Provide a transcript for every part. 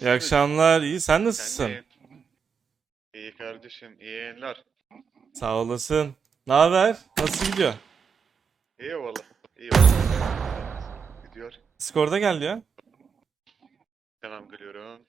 İyi akşamlar. İyi sen nasılsın? Sen de- İyi kardeşim, iyi yayınlar. Sağ olasın. Ne haber? Nasıl gidiyor? İyi valla, iyi valla. Gidiyor. Discord'a gel ya. Tamam geliyorum.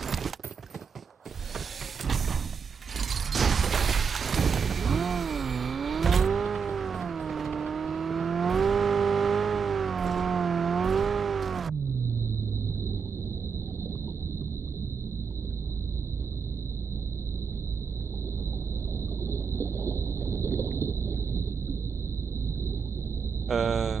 Ee...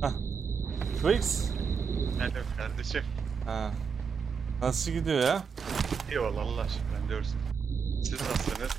Hah. Twix. Efendim kardeşim. Ha. Nasıl gidiyor ya? İyi valla Allah aşkına diyorsun. Siz nasılsınız?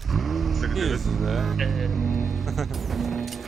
Nasıl İyiyiz gidiyoruz? de.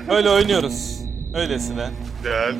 Öyle oynuyoruz. Öylesine. Güzel.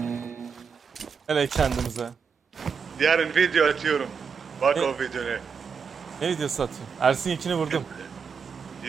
Hele kendimize. Yarın video atıyorum. Bak Ne? o videoya. Ne videosu atayım? Ersin ikini vurdum.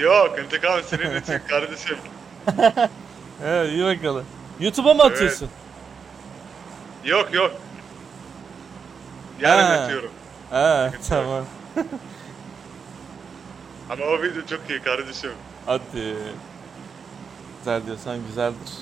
Yok, intikam senin için kardeşim. He iyi bakalım. YouTube'a mı atıyorsun? Yok yok. Yarın Ha. atıyorum. He tamam. Ama o video çok iyi kardeşim. Hadi. Güzel diyorsan güzeldir.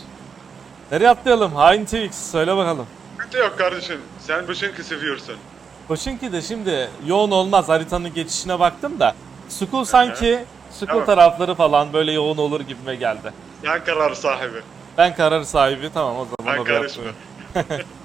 Nereye atlayalım? Hain Twix söyle bakalım. Sıkıntı yok kardeşim. Sen çünkü seviyorsun. Koşunki de şimdi yoğun olmaz haritanın geçişine baktım da. Sukul sanki Sukul Tamam. tarafları falan böyle yoğun olur gibime geldi. Sen karar sahibi. Ben karar sahibi tamam o zaman Ben oraya karışma. atlıyorum.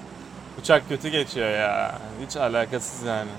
Uçak kötü geçiyor ya. Hiç alakasız yani.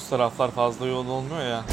Bu taraflar fazla yoğun olmuyor ya.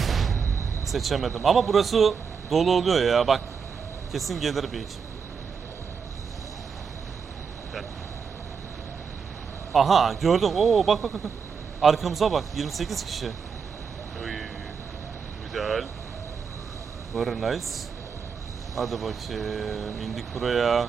Seçemedim ama burası dolu oluyor ya bak. Kesin gelir bir ekip. Aha gördüm. Oo bak bak bak. Arkamıza bak. 28 kişi. Uy, güzel. Very nice. Hadi bakayım. indik buraya.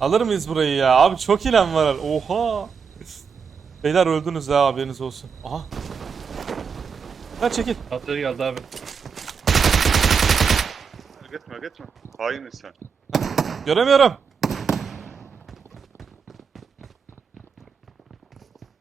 Alır mıyız burayı ya? Abi çok ilan var. Oha. Beyler öldünüz ya haberiniz olsun. Aha. Ha çekil. Atları geldi abi. Gitme gitme. Hain insan. Göremiyorum.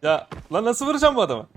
Ya lan nasıl vuracağım bu adamı?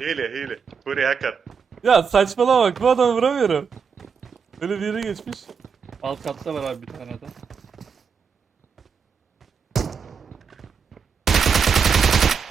Hile hile. Buraya hacker. Ya saçmalama bak bu adamı vuramıyorum. Öyle bir yere geçmiş. Alt katta var abi bir tane de.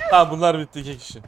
Tamam bunlar bitti iki kişi.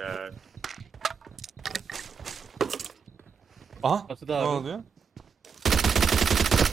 Ya, Atı Aha. da Ne abi. oluyor?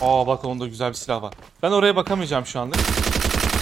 Aa bak onda güzel bir silah var. Ben oraya bakamayacağım şu anda.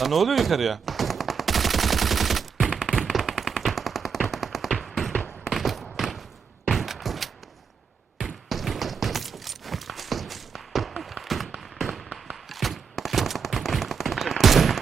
Lan ne oluyor yukarıya?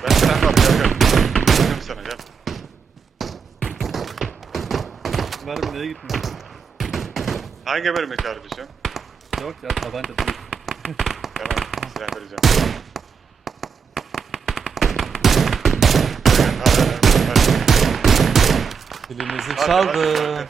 ben sen bak gel gel. Dedim sana gel. Mermi nereye gitmiyor? Hangi bölümü kardeşim? Yok ya tabanca değil. Tamam silah vereceğim. Dilimizi Hadi, çaldı. hadi, hadi.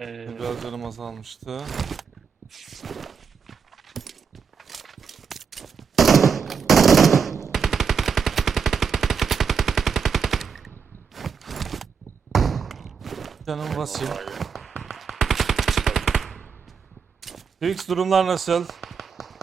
Ee, Biraz canım azalmıştı. Canım basıyor. Vallahi. Twix durumlar nasıl?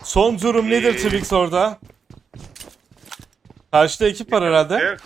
Son durum nedir İyi. Twix orada? Karşıda ekip var herhalde.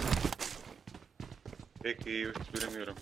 Peki hiç bilmiyorum.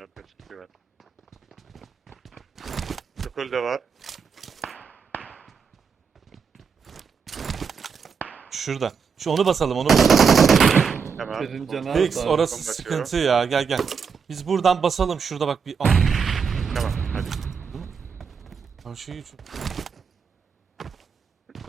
Yaklaşık bir var. Şurada. Şu onu basalım onu. Tamam. Birinci canı Twix orası sıkıntı ya. Gel gel. Biz buradan basalım. Şurada bak bir... Ah, Tamam hadi. her şeyi çok...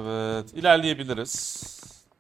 Evet. ilerleyebiliriz.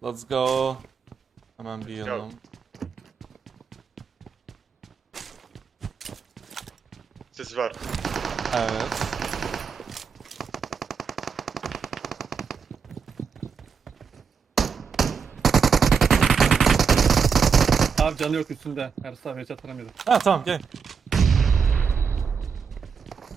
Let's go. Hemen bir yanım. Ses var. Evet. Abi canı yok üstünde. Ersin abi hiç atamıyordu. Ha tamam gel.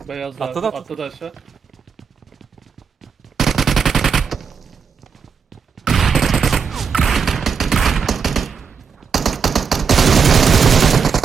Beyaz Atladı, abi. atladı. Atladı aşağı.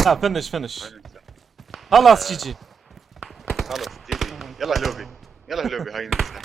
Ha finish finish. Aynen sen. Halas GG. خلاص ديدي يلا لوبي يلا لوبي هاي ننسى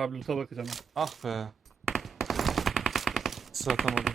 Abi loot'a bakacağım. Ah be. Sırlatamadım.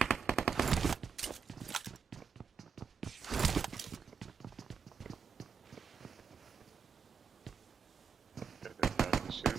kardeşim.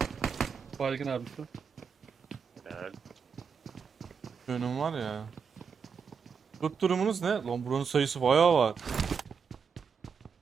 Baygın abi şu. Helal. Önüm var ya. Tut durumunuz ne? Lan buranın sayısı bayağı var.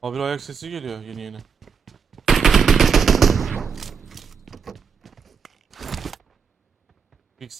Abi ayak sesi geliyor yeni yeni.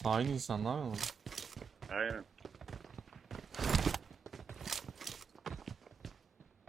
Aynı insan ne yapıyor burada? Aynen.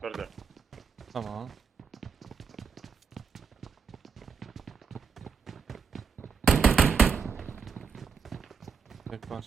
Burada. Tamam. Tek var.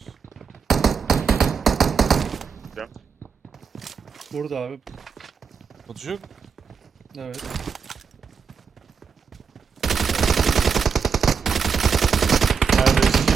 Burada abi. Kutucuk. Evet.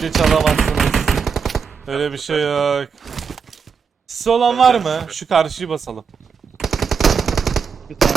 Kardeş kili çalamazsınız. Öyle bir şey yok. Size olan var mı? Şu karşıyı basalım. Bir tane.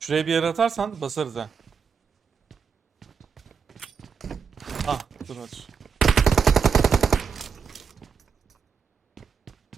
Şuraya bir yere atarsan basarız ha. Ah dur aç.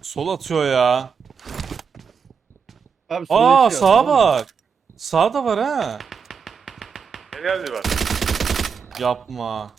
Sol atıyor ya. Abi Aa sağa bak. Sağda var ha. Ne geldi var? Yapma.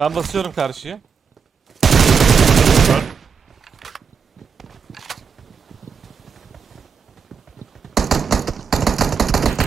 Ben basıyorum karşıya.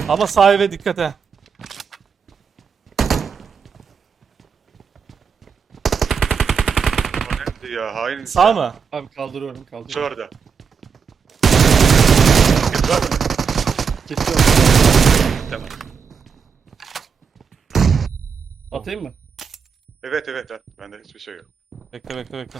Ama sahibe dikkat he. Ya? Hain Sağ mı? Abi kaldırıyorum Şu kaldırıyorum. orada. Git var mı? Geçiyorum. Tamam. Atayım mı? Evet evet at. Bende hiçbir şey yok. Bekle bekle bekle.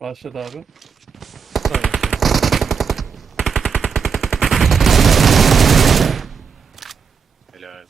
Başladı abi. Tamam. Helal.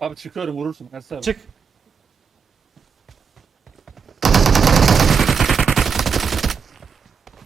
Abi çıkıyorum vurursun. Ersin abi. Çık.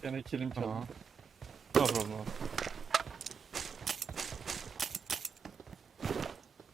Gene kilim çaldı. Tamam. No problem.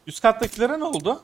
Üst kattakilere ne oldu?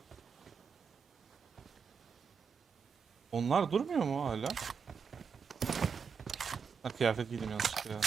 Onlar durmuyor mu hala? Ha kıyafet giydim yanlışlıkla ya.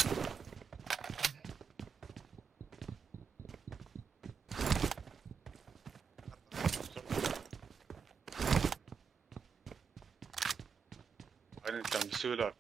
Hain insan bir söyler.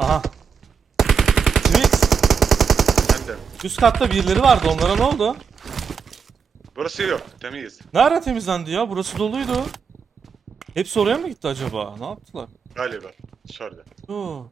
Aha. De. Üst katta birileri vardı onlara ne oldu? Burası yok. Temiz. Ne ara temizlendi ya? Burası doluydu. Hepsi oraya mı gitti acaba? Ne yaptılar? Galiba. Dışarıda. Yoo.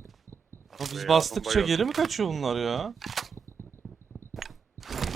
Biz bastıkça geri mi kaçıyor bunlar ya?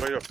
Bomba yok.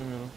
Bilmiyorum.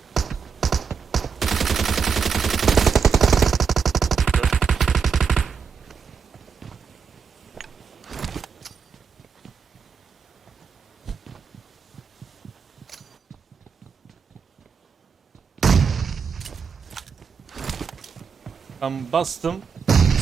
Ben bastım.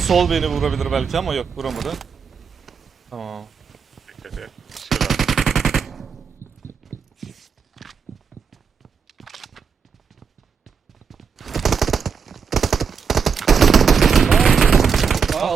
Sol beni vurabilir belki ama yok vuramadı.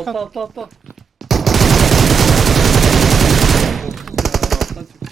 Korktum ya alttan çıktı.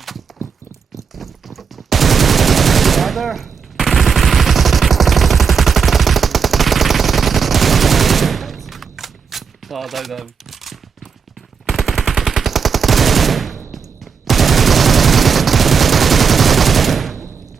Hadi. Sağdaydı abi.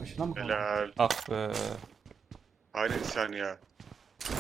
Başına mı kaldı? Helal. Ah be. Aynı insan ya.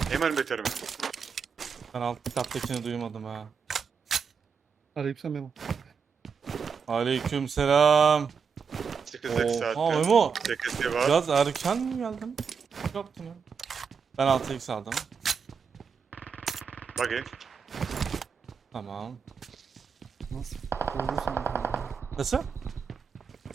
Hemen beter mi? Ben alt kattakini duymadım ha. Arayıp sen Memo. Aleyküm selam. 8 Oo, 8 aa. Memo. 8 var. Biraz erken mi geldin? Ne yaptın ya? Ben 6x aldım. Bakayım. Tamam. Nasıl? Olursan Nasıl?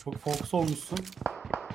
Çok fokus olmuşsun.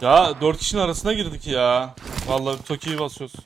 Ya 4 kişinin arasına girdik ya. Vallahi Toki'yi basıyoruz.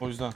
O yüzden.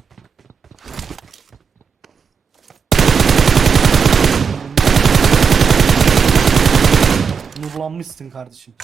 Nurlanmışsın kardeşim.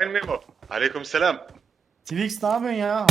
Aynı Memo. Aleyküm selam. Twix ne yapıyorsun ya?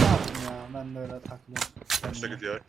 Ne yaptın ya? Ben de öyle takılıyorum. Nasıl kendime. gidiyor?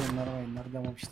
Oyunlar oyunlar devam işte.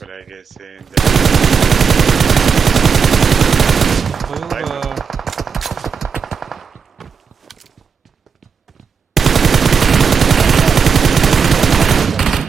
Kolay gelsin. Aynen.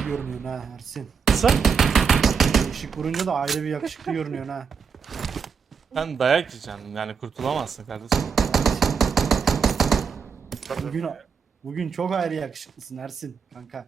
Bayıldı. Görünüyorsun ha Ersin. Sen? Işık vurunca da ayrı bir yakışıklı görünüyorsun ha. Sen dayak yiyeceksin. Yani kurtulamazsın kardeşim. Bugün bugün çok ayrı yakışıklısın Ersin kanka.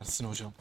Ersin hocam.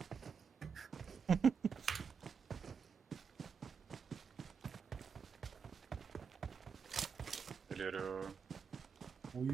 Geliyorum. Oy.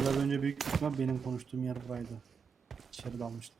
Biraz önce büyük ihtimal benim konuştuğum yer buraydı. İçeri dalmıştım.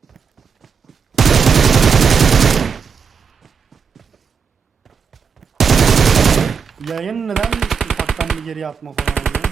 Yayın neden ufaktan bir geriye atma falan oluyor?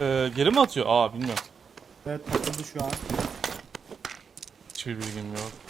Ee, geri mi atıyor? Aa bilmiyorum. Evet takıldı şu an. Hiçbir bilgim yok.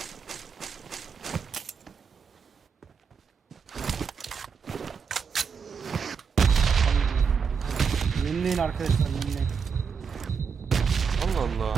Yenileyin arkadaşlar yenileyin. Allah Allah.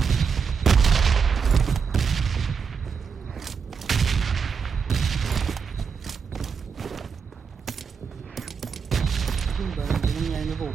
Ben, benim yayını da oldu.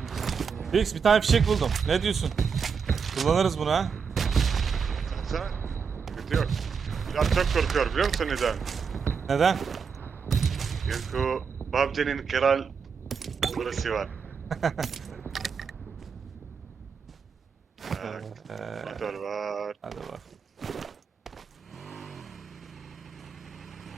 Fix bir tane fişek buldum. Ne diyorsun? Kullanırız bunu ha. Sen? Sıkıntı yok. Biraz çok korkuyor biliyor musun neden? Neden? Çünkü PUBG'nin kral burası var. Ee, motor var. hadi bak.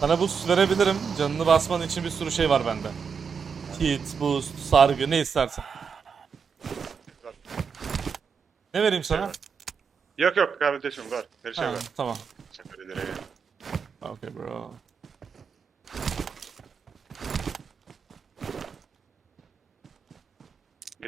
Sana boost verebilirim. Canını basman için bir sürü şey var bende. Kit, boost, sargı ne istersen. Ne vereyim sana? Yok yok kardeşim var. Her şey Ha, var. tamam. Teşekkür ederim. Okay bro.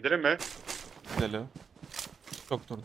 Gidelim mi? Gidelim. Çok durdum.